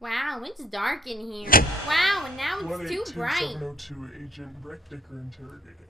Wow, it's dark in here. Wow, and now it's too bright. 702 Agent Rick Dicker interrogating.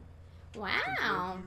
Wow.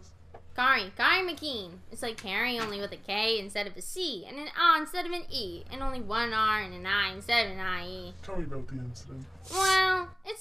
Kari, Kari McKeen. It's like Carrie only with a K instead of a C, and an R instead of an E, and only one R and an I instead of an IE. Tell me about the incident. Well, it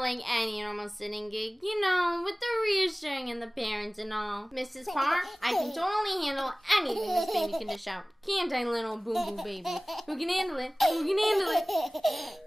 like any normal sitting gig, you know, with the reassuring and the parents and all. Mrs. Parr, I can totally handle anything this baby can dish out. Can't I, little boom boom baby? Who can handle it? Who can handle it?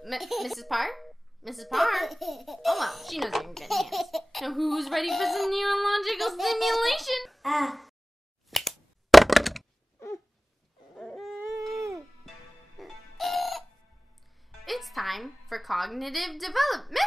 M- Mrs. Parr? Mrs. Parr? Oh well, she knows you're good hands. Now who's ready for some neurological stimulation? Ah. It's time for cognitive development.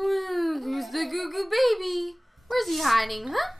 Ooh, who's the goo goo baby? Where's he hiding, huh?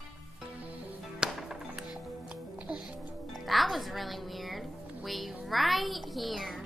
That was really weird. Wait right here.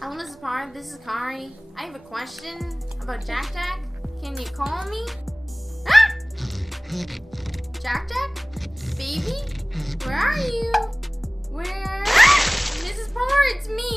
Hello, Mrs. Parr. This is Kari. I have a question about Jack Jack. Can you call me? Ah! Jack Jack? Baby? Where are you? Where? Mrs. Parr, it's me.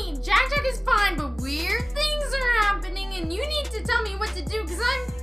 Is fine, but weird things are happening, and you need to tell me what to do, because I'm.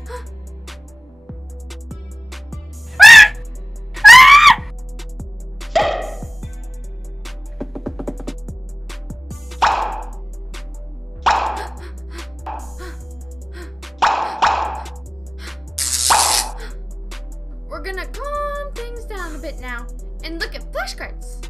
We're gonna calm things down a bit now and look at flashcards.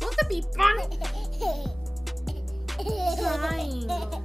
Won't that be fun? Triangle.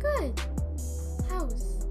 Good. House.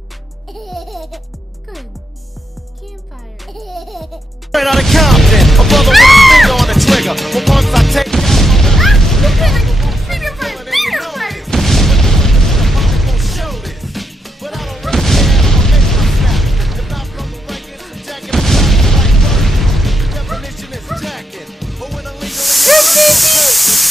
Good. Campfire. Straight out of Compton,